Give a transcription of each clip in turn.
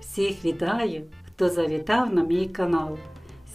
Всіх вітаю, хто завітав на мій канал.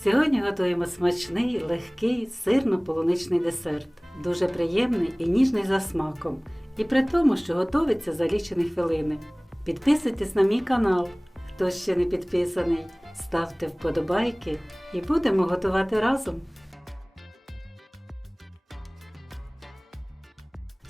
Сьогодні готуємо смачний, легкий сирно-полуничний десерт, дуже приємний і ніжний за смаком, і при тому, що готовиться за лічені хвилини. Підписуйтесь на мій канал, хто ще не підписаний, ставте вподобайки і будемо готувати разом.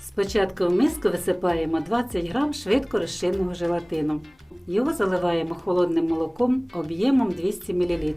Спочатку в миску висипаємо 20 г швидко розчинного желатину. Його заливаємо холодним молоком об'ємом 200 мл.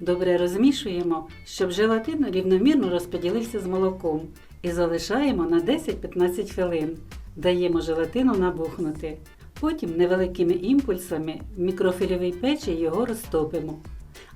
Добре розмішуємо, щоб желатин рівномірно розподілився з молоком і залишаємо на 10-15 хвилин. Даємо желатину набухнути. Потім невеликими імпульсами в мікрофільовій печі його розтопимо.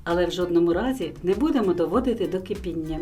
Але в жодному разі не будемо доводити до кипіння.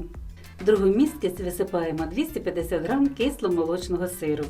В другу міскість висипаємо 250 г кисломолочного сиру.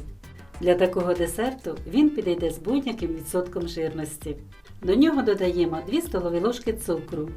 Для такого десерту він підійде з будь-яким відсотком жирності. До нього додаємо 2 столові ложки цукру.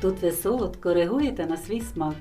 Тут ви солод коригуєте на свій смак.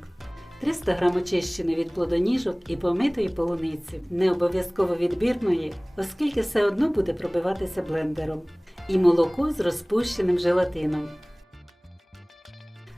300 г очищеної від плодоніжок і помитої полуниці, не обов'язково відбірної, оскільки все одно буде пробиватися блендером. І молоко з розпущеним желатином.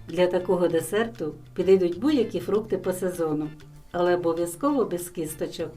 Для такого десерту підійдуть будь-які фрукти по сезону, але обов'язково без кісточок.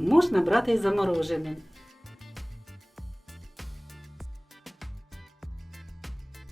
Можна брати й замороженим.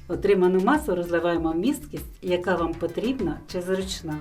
Отриману масу розливаємо в місткість, яка вам потрібна чи зручна,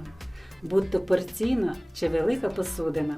будь то порційна чи велика посудина.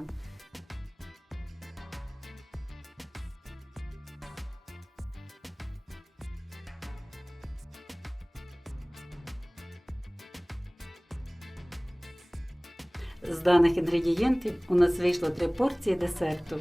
З даних інгредієнтів у нас вийшло 3 порції десерту.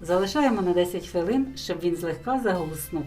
Залишаємо на 10 хвилин, щоб він злегка загуснув,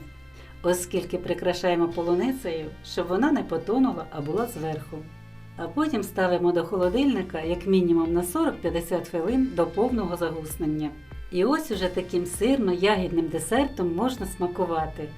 оскільки прикрашаємо полуницею, щоб вона не потонула, а була зверху. А потім ставимо до холодильника як мінімум на 40-50 хвилин до повного загуснення. І ось уже таким сирно-ягідним десертом можна смакувати.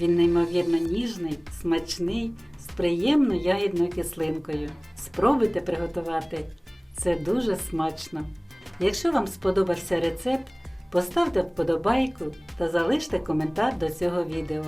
Він неймовірно ніжний, смачний, з приємною ягідною кислинкою. Спробуйте приготувати. Це дуже смачно. Якщо вам сподобався рецепт, поставте вподобайку та залиште коментар до цього відео.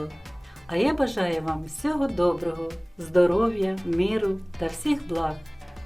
А я бажаю вам всього доброго, здоров'я, миру та всіх благ.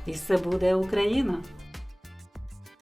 І все буде Україна!